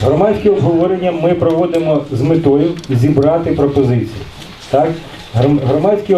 Громадське обговорення ми проводимо з метою зібрати пропозиції. Так? Гром- Громадське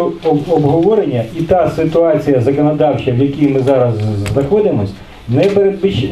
обговорення і та ситуація законодавча, в якій ми зараз знаходимося,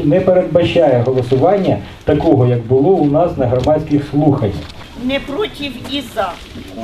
не передбачає голосування такого, як було у нас на громадських слуханнях. не проти і за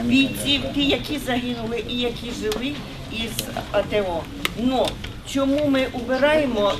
бійців, ті, які загинули і які жили із АТО. Но чому ми убираємо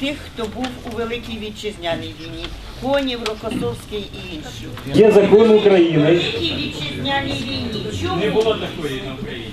тих, хто був у Великій Вітчизняній війні? Конів, Рокосовський і інші. Є закон України, Великій Вітчизняній війні. Чому? Не було такої на Україні.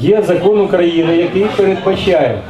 є закон України, який передбачає.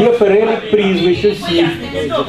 Є перелік прізвищ осіб.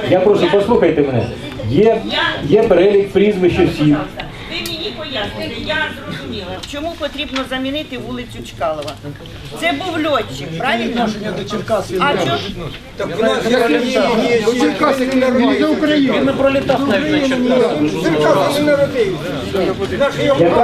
Я прошу, послухайте мене. Є, є перелік прізвищ осіб. Ви мені поясните, я зрозуміла, чому потрібно замінити вулицю Чкалова. Це був льотчик, правильно? А чого?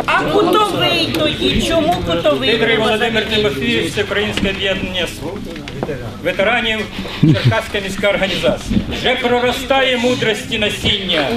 А кутовий тоді? Чому кутовий? Дмитрий треба Володимир замінити? Тимофійович, Всеукраїнське об'єднання ветеранів Черкаська міська організація. Вже проростає мудрості насіння,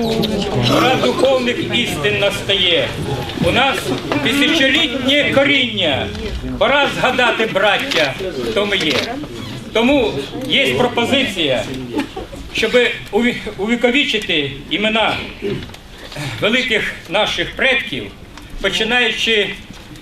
пора духовних істин настає. У нас тисячолітнє коріння. Пора згадати, браття, хто ми є. Тому є пропозиція, щоб увіковічити імена великих наших предків, починаючи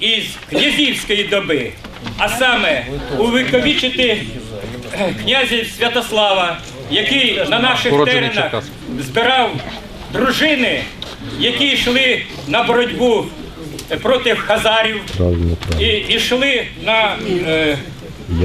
із князівської доби, а саме увіковічити е, князя Святослава, який на наших теренах збирав дружини, які йшли на боротьбу е, проти хазарів і і йшли на е,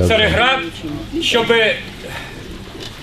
Цареград, щоб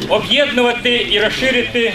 об'єднувати і розширити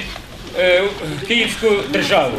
е, Київську державу.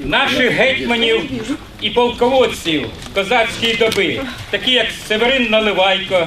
Наших гетьманів і полководців козацької доби, такі як Северин Наливайко,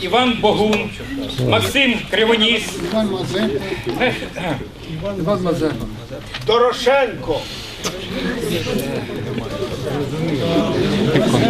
Іван Богун, Максим Кривоніс, Дорошенко.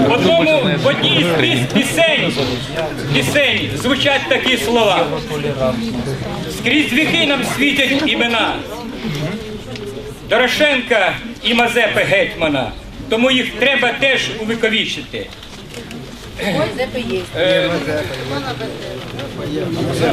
В одному в одній з піс- пісень, пісень звучать такі слова. Скрізь віки нам світять імена. Дорошенка і Мазепи гетьмана. Тому їх треба теж увіковічити. Е,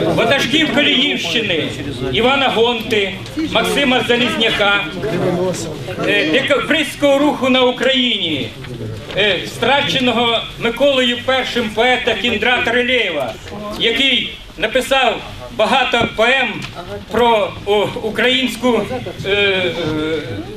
Ватажків Коліївщини, Івана Гонти, Максима Залізняка, е, декабристського руху на Україні, е, страченого Миколою першим поета Кіндрата Релєєва, який написав багато поем про о, українську е, е,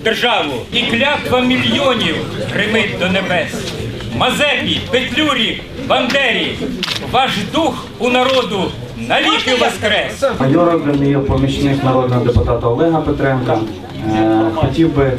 державу. І клятва мільйонів гримить до небес. Мазепі, Петлюрі, Бандері, ваш дух у народу навіки воскрес. Майор Огнєв, помічник народного депутата Олега Петренка. Е, Хотів би,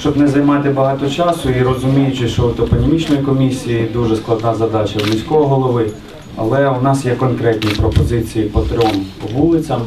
щоб не займати багато часу і розуміючи, що у топонімічної комісії дуже складна задача міського голови, але у нас є конкретні пропозиції по трьом вулицям.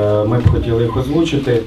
Е, Ми б хотіли їх озвучити.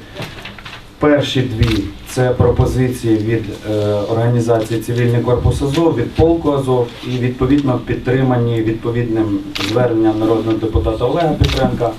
Перші дві це пропозиції від е, організації Цивільний корпус Азов, від полку Азов і відповідно підтримані відповідним зверненням народного депутата Олега Петренка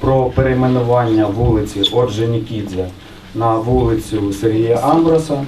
про перейменування вулиці Орджонікідзе на вулицю Сергія Амброса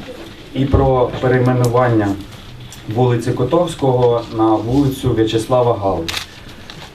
і про перейменування вулиці Котовського на вулицю В'ячеслава Гали.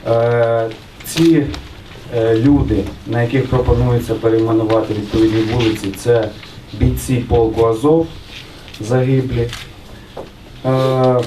Е, ці е, люди, на яких пропонується перейменувати відповідні вулиці, це бійці полку Азов загиблі. Е,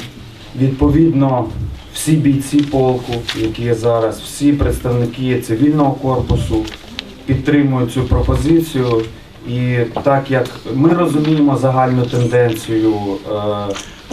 відповідно, всі бійці полку, які є зараз, всі представники цивільного корпусу підтримують цю пропозицію. І так як ми розуміємо загальну тенденцію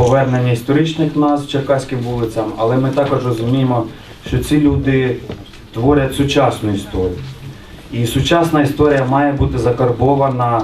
повернення історичних назв черкаським вулицям, але ми також розуміємо, що ці люди творять сучасну історію. І сучасна історія має бути закарбована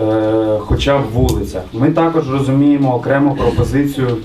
е, хоча б в вулицях. Ми також розуміємо окрему пропозицію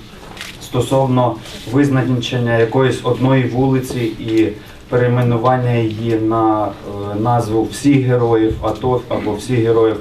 стосовно визначення якоїсь одної вулиці і перейменування її на е, назву всіх героїв АТО або всіх героїв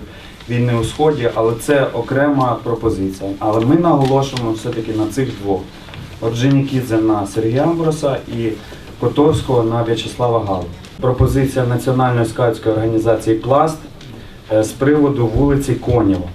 війни у Сході, але це окрема пропозиція. Але ми наголошуємо все-таки на цих двох. Орджонікідзе на Сергія Амброса і Котовського на В'ячеслава Галу. Пропозиція Національної скаутської організації Пласт е, з приводу вулиці Конєва.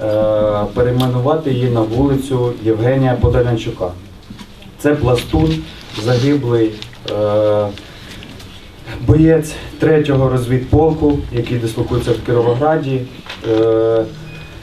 Е, Перейменувати її на вулицю Євгенія Подолянчука. Це пластун, загиблий е, боєць 3-го розвідполку, який дислокується в Кіровограді. Е,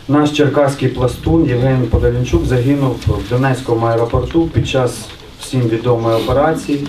наш черкаський пластун Євген Подолянчук загинув в Донецькому аеропорту під час всім відомої операції.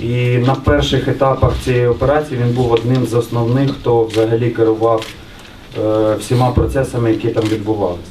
І на перших етапах цієї операції він був одним з основних, хто взагалі керував е, всіма процесами, які там відбувалися.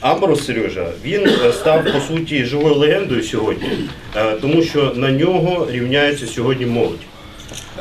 Амброс Сережа, він е, став по суті живою легендою сьогодні, тому що на нього рівняється сьогодні молодь.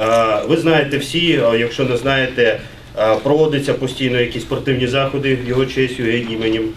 Е, Ви знаєте всі, е, якщо не знаєте, е, проводяться постійно якісь спортивні заходи його честь, його іменем,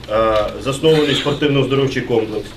заснований спортивно-оздоровчий комплекс.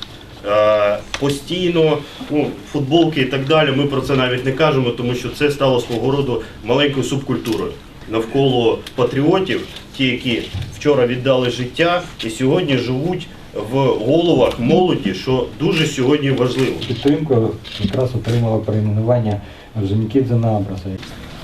Постійно ну, футболки і так далі. Ми про це навіть не кажемо, тому що це стало свого роду маленькою субкультурою навколо патріотів, ті, які вчора віддали життя і сьогодні живуть в головах молоді, що дуже сьогодні важливо. Підтримку якраз отримала перейменування Женікідзе на Абраса.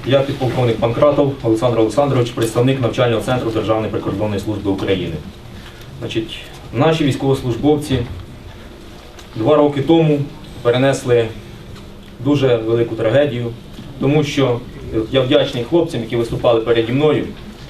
Я підполковник Панкратов Олександр Олександрович, представник навчального центру Державної прикордонної служби України. Значить, наші військовослужбовці два роки тому перенесли дуже велику трагедію, тому що я вдячний хлопцям, які виступали переді мною.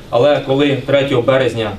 Але коли 3 березня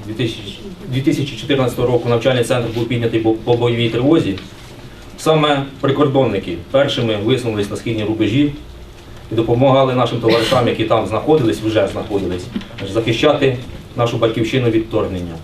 2014 року навчальний центр був піднятий по бойовій тривозі, саме прикордонники першими висунулись на східні рубежі і допомагали нашим товаришам, які там знаходились, вже знаходились, захищати нашу батьківщину від вторгнення.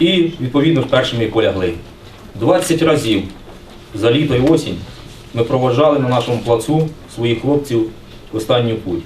І відповідно першими полягли. 20 разів за літо і осінь ми проважали на нашому плацу своїх хлопців в останню путь.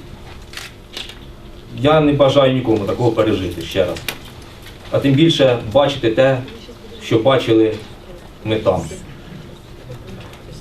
Я не бажаю нікому такого пережити ще раз. А тим більше бачити те, що бачили ми там.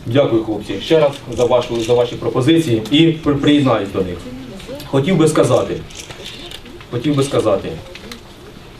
Дякую, хлопці, ще раз за, вашу, за ваші пропозиції і при- приєднаюсь до них. Хотів би сказати, хотів би сказати,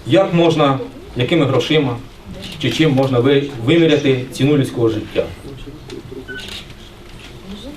як можна, якими грошима чи чим можна ви- виміряти ціну людського життя.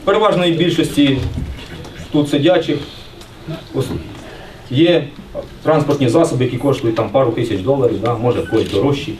Переважної більшості тут сидячих є транспортні засоби, які коштують там пару тисяч доларів, да, може когось дорожчі.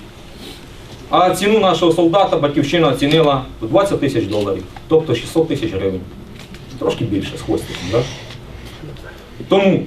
А ціну нашого солдата батьківщина оцінила в 20 тисяч доларів, тобто 600 тисяч гривень. Трошки більше з хвостиком. Да? Тому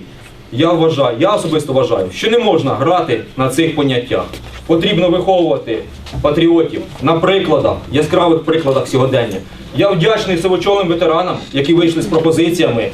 я вважаю, я особисто вважаю, що не можна грати на цих поняттях. Потрібно виховувати патріотів на прикладах, яскравих прикладах сьогодення. Я вдячний сивочолим ветеранам, які вийшли з пропозиціями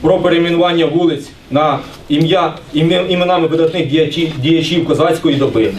про перейменування вулиць на ім'я іменами видатних діячів козацької доби.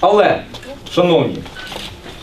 Але, шановні,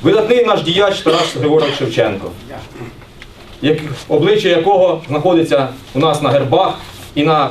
видатний наш діяч Тарас Григорович Шевченко, як, обличчя якого знаходиться у нас на гербах і на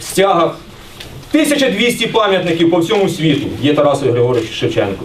стягах. 1200 пам'ятників по всьому світу є Тарасу Григоровичу Шевченку.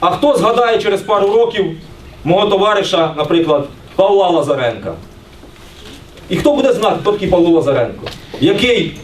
А хто згадає через пару років мого товариша, наприклад, Павла Лазаренка? І хто буде знати, хто такий Павло Лазаренко, який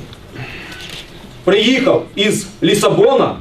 приїхав із Лісабона,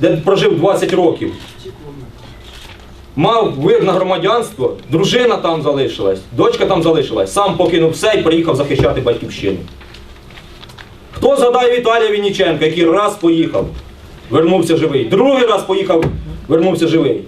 де прожив 20 років, мав вир на громадянство, дружина там залишилась, дочка там залишилась, сам покинув все і приїхав захищати батьківщину. Хто згадає Віталія Вінніченка, який раз поїхав, вернувся живий, другий раз поїхав, вернувся живий,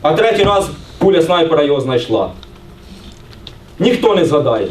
а третій раз куля снайпера його знайшла. Ніхто не згадає.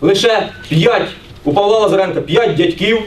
Лише п'ять, у Павла Лазаренка п'ять дядьків,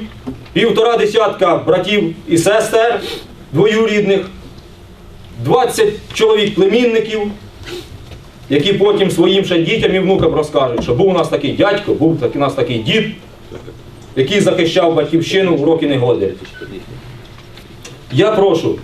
півтора десятка братів і сестер двоюрідних, 20 чоловік племінників, які потім своїм ще дітям і внукам розкажуть, що був у нас такий дядько, був у нас такий дід, який захищав батьківщину в роки негоди. Я прошу,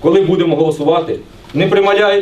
коли будемо голосувати, не,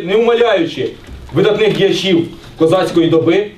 не умаляючи видатних діячів козацької доби,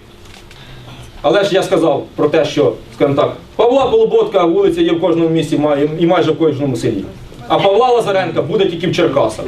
але ж я сказав про те, що, скажімо так, Павла Полуботка вулиця є в кожному місті і майже в кожному селі. А Павла Лазаренка буде тільки в Черкасах.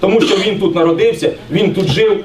Тому що він тут народився, він тут жив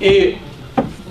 і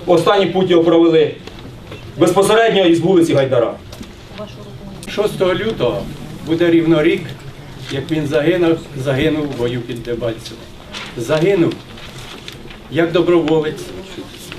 останні путь його провели безпосередньо із вулиці Гайдара. 6 лютого буде рівно рік, як він загинув, загинув у бою під Дебальцевим. Загинув як доброволець,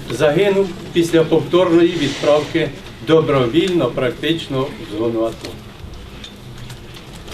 загинув після повторної відправки добровільно, практично в зону АТО.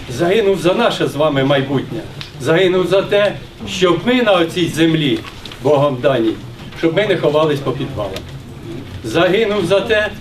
Загинув за наше з вами майбутнє. Загинув за те, щоб ми на оцій землі, Богом даній, щоб ми не ховались по підвалам. Загинув за те,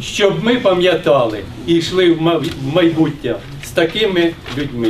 щоб ми пам'ятали і йшли в майбутнє з такими людьми,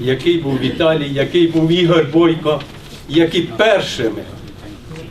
який був Віталій, який був Ігор Бойко, які першими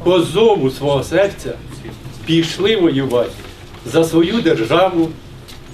по зову свого серця пішли воювати за свою державу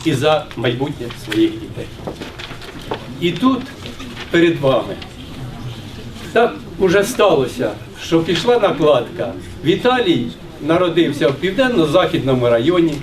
і за майбутнє своїх дітей. І тут перед вами так уже сталося, що пішла накладка. Віталій народився в південно-західному районі,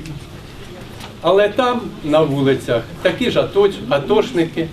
але там на вулицях такі ж атошники,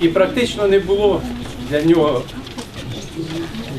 і практично не було для нього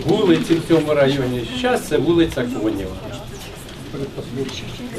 вулиці в цьому районі. Зараз це вулиця Конєва.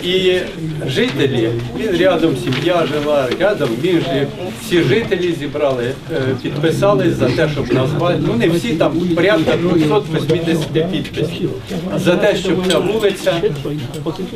І жителі, він рядом сім'я жила, рядом він жив. Всі жителі зібрали, е, підписались за те, щоб назвати. Ну не всі там порядка 280 підписів. За те, щоб ця вулиця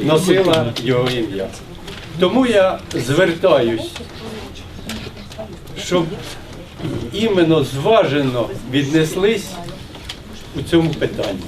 носила його ім'я. Тому я звертаюсь, щоб іменно зважено віднеслись у цьому питанні.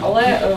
Але е,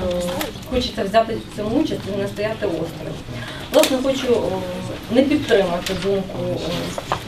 хочеться взяти цьому участь і не стояти осторонь. Власне, хочу е, не підтримати думку е,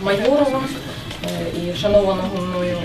Майорова і шанованого мною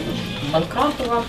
Панкратова.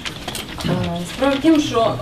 Е, Справа в тім, що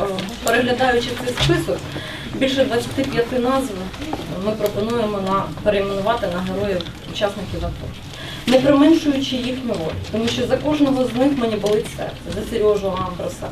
переглядаючи цей список, більше 25 назв ми пропонуємо перейменувати на героїв учасників АТО. Не применшуючи їхню роль, тому що за кожного з них мені болить серце, за Сережу Амброса,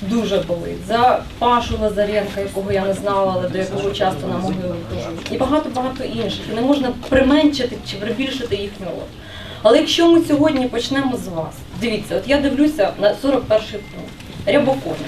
дуже болить. За Пашу Лазаренка, якого я не знала, але до якого часто на могилу хожу. І багато-багато інших. І не можна применшити чи прибільшити їхню роль. Але якщо ми сьогодні почнемо з вас, дивіться, от я дивлюся на 41-й пункт Рябоконя.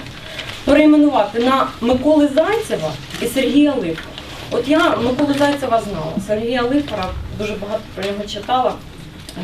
Перейменувати на Миколи Зайцева і Сергія Лихара. От я Миколу Зайцева знала, Сергія Лихара дуже багато про нього читала,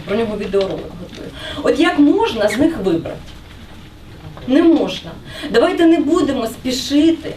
про нього відеоролик готую. От як можна з них вибрати? Не можна. Давайте не будемо спішити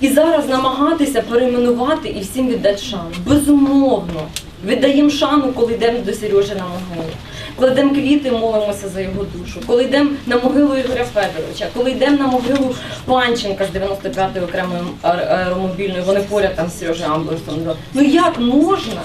і зараз намагатися перейменувати і всім віддати шану. Безумовно. Віддаємо шану, коли йдемо до Сережі на могилу. Кладемо квіти, молимося за його душу. Коли йдемо на могилу Ігоря Федоровича, коли йдемо на могилу Панченка з 95-ї окремої аер- аеромобільної, вони поряд там з Сережею Амбросом. Ну як можна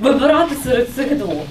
вибирати серед цих двох?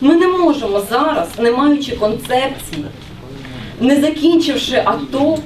Ми не можемо зараз, не маючи концепції, не закінчивши АТО,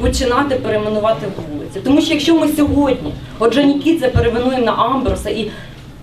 починати перейменувати вулиці. Тому що якщо ми сьогодні, отже, Нікітце перейменуємо на Амброса і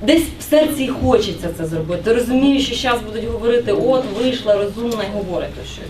десь в серці й хочеться це зробити. Ти розумієш, що зараз будуть говорити, от вийшла розумна і говорить щось.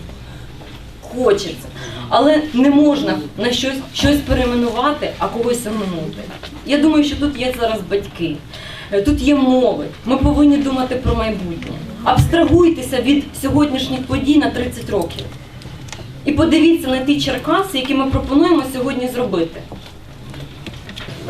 Хочеться. Але не можна на щось, щось перейменувати, а когось оминути. Я думаю, що тут є зараз батьки, тут є мови. Ми повинні думати про майбутнє. Абстрагуйтеся від сьогоднішніх подій на 30 років. І подивіться на ті Черкаси, які ми пропонуємо сьогодні зробити.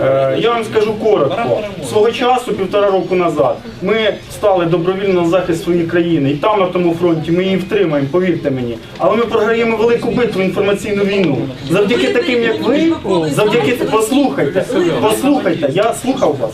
Е, Я вам скажу коротко. Свого часу, півтора року назад, ми стали добровільно на захист своєї країни. І там на тому фронті ми її втримаємо, повірте мені. Але ми програємо велику битву інформаційну війну. Завдяки таким, як ви, завдяки послухайте, послухайте, я слухав вас.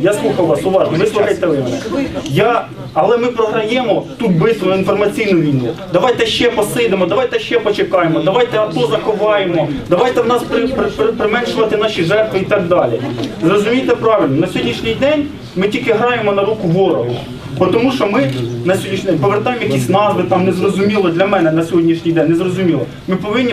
Я слухав вас уважно, ви слухайте ви мене. Я, але ми програємо тут битву інформаційну війну. Давайте ще посидимо, давайте ще почекаємо, давайте АТО заховаємо, давайте в нас при, при, при- применшувати наші жертви і так далі. Зрозумійте правильно, на сьогоднішній день ми тільки граємо на руку ворогу. Бо Тому що ми на сьогоднішній день повертаємо якісь назви, там незрозуміло для мене на сьогоднішній день, незрозуміло. Ми повинні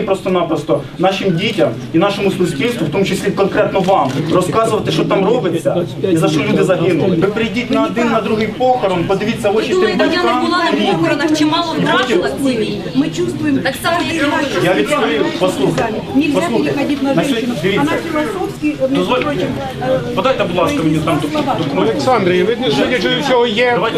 просто-напросто нашим дітям і нашому суспільству, в тому числі конкретно вам, розказувати, що там робиться і за що люди загинули. Ви прийдіть на один, на другий похорон, подивіться в очі тим я не батькам. була на похоронах, чимало втратила в цій війні. Мы чувствуем, Так само, як і ви. Я відстаю, послухайте. нельзя Послухайте. переходить на На сьогодні, дивіться. Она философски, между Дозволь- прочим, э, Подайте, будь ласка, мені там документ. Олександр, ви судячи з цього є Давайте,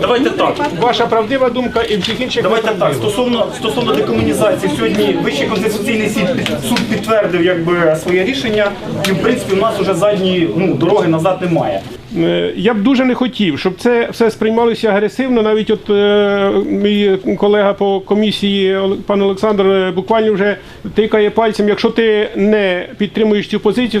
давайте так. ваша правдива думка і всіх інших. Давайте так, стосовно стосовно декомунізації, сьогодні Вищий конституційний суд, суд підтвердив якби своє рішення І в принципі у нас вже задні ну, дороги назад немає. Е, Я б дуже не хотів, щоб це все сприймалося агресивно. Навіть от е, мій колега по комісії пан Олександр е, буквально вже тикає пальцем. Якщо ти не підтримуєш цю позицію,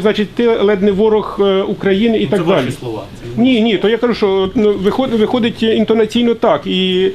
значить ти ледь не ворог е, України і так далі. слова. Ні, ні, то я кажу, що ну, виходить, виходить інтонаційно так. І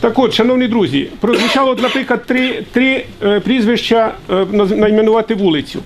так от, шановні друзі, прозвучало, наприклад, три, три е, прізвища е, найменувати вулицю.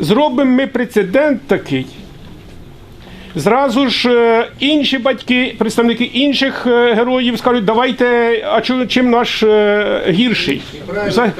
Зробимо ми прецедент такий. Зразу ж е, інші батьки, представники інших е, героїв скажуть, давайте, а чим наш е, гірший? За-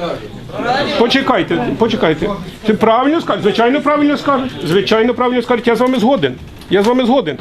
Почекайте, почекайте. Ти правильно скажеш? Звичайно, правильно скажеш. Звичайно, правильно скажеш. Я з вами згоден. Я з вами згоден.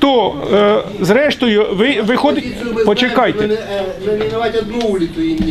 То, е, зрештою, ви виходить. Почекайте. Одну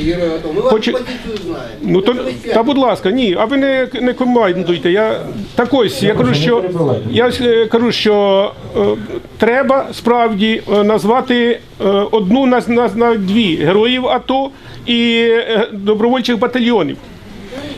Героя АТО. Мы вашу позицию. Ну то та будь ласка, ні, а ви не, не командуйте. Я так ось я кажу, що я е, кажу, що е, треба справді е, назвати е, одну на, на, на дві героїв АТО і е, добровольчих батальйонів.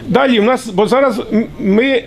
Далі в нас, бо зараз м- ми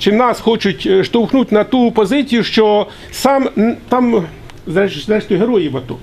чи нас хочуть е, штовхнути на ту позицію, що сам там, зрештою, героїв АТО,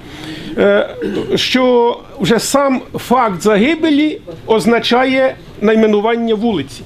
е, що вже сам факт загибелі означає найменування вулиці.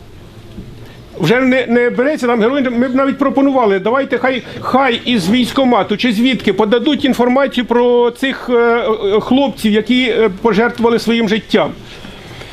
Вже не, не береться там герої. Ми б навіть пропонували, давайте хай хай із військомату чи звідки подадуть інформацію про цих е, хлопців, які пожертвували своїм життям,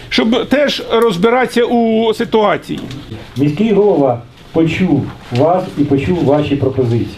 щоб теж розбиратися у ситуації. Міський голова почув вас і почув ваші пропозиції.